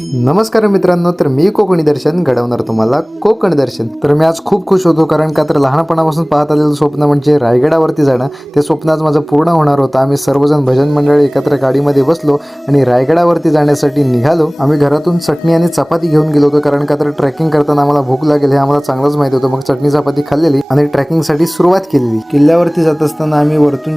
नमस्कार मित्रांनो तर मी कोकणी दर्शन घडवणार तुम्हाला कोकण दर्शन. तर मी आज खूप खुश होतो कारण का तर लहानपणापासून पाहत आलेलं स्वप्न म्हणजे रायगडावरती जाणं. ते स्वप्न आज माझं पूर्ण होणार होतं. आम्ही सर्वजण भजन मंडळी एकत्र गाडीमध्ये बसलो आणि रायगडावरती जाण्यासाठी निघालो. आम्ही घरातून चटणी आणि चपाती घेऊन गेलो होतो कारण का तर ट्रेकिंग करताना आम्हाला भूक लागेल हे आम्हाला चांगलंच माहिती होतं. मग चटणी चपाती खाल्लेली आणि ट्रेकिंगसाठी सुरुवात केलेली. किल्ल्यावरती जात असताना आम्ही वरतून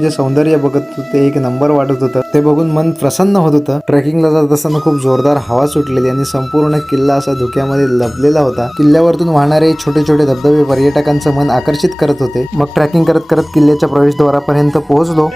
जे सौंदर्य बघत होतो ते एक नंबर वाटत होतं. ते बघून मन प्रसन्न होत होतं. ट्रेकिंगला जात असताना खूप जोरदार हवा सुटली. सुटलेली आणि संपूर्ण किल्ला असा धुक्यामध्ये लपलेला होता. किल्ल्यावरतून वाहणारे छोटे छोटे धबधबे पर्यटकांचं मन आकर्षित करत होते. मग ट्रॅकिंग करत करत किल्ल्याच्या प्रवेशद्वारापर्यंत पोहोचलो.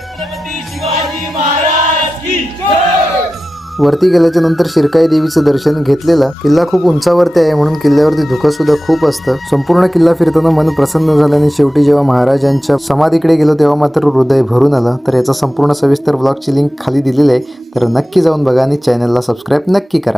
वरती गेल्याच्यानंतर शिरकाई देवीचं दर्शन घेतलेलं. किल्ला खूप उंचावरती आहे म्हणून किल्ल्यावरती धुकं सुद्धा खूप असतं. संपूर्ण किल्ला फिरताना मन प्रसन्न झालं आणि शेवटी जेव्हा महाराजांच्या समाधीकडे गेलो तेव्हा मात्र हृदय भरून आलं. तर याचा संपूर्ण सविस्तर ब्लॉगची लिंक खाली दिलेली आहे. तर नक्की जाऊन बघा आणि चॅनलला सबस्क्राईब नक्की करा.